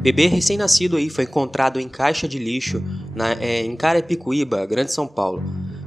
Bebê recém-nascido aí foi encontrado em caixa de lixo na, é, em Carapicuíba, Grande São Paulo.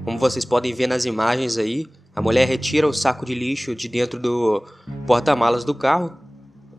Como vocês podem ver nas imagens aí, a mulher retira o saco de lixo de dentro do porta-malas do carro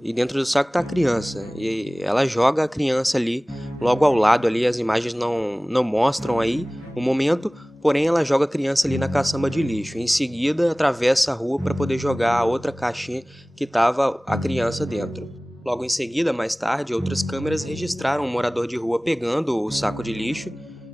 e dentro do saco está a criança. E ela joga a criança ali, logo ao lado ali, as imagens não, não mostram aí o momento, porém ela joga a criança ali na caçamba de lixo. Em seguida, atravessa a rua para poder jogar a outra caixinha que estava a criança dentro. Logo em seguida, mais tarde, outras câmeras registraram um morador de rua pegando o saco de lixo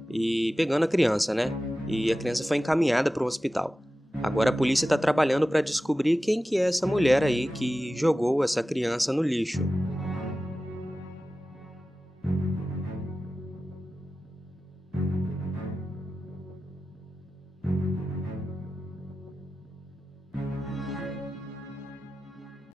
e pegando a criança, né? E a criança foi encaminhada para o hospital. Agora a polícia está trabalhando para descobrir quem que é essa mulher aí que jogou essa criança no lixo.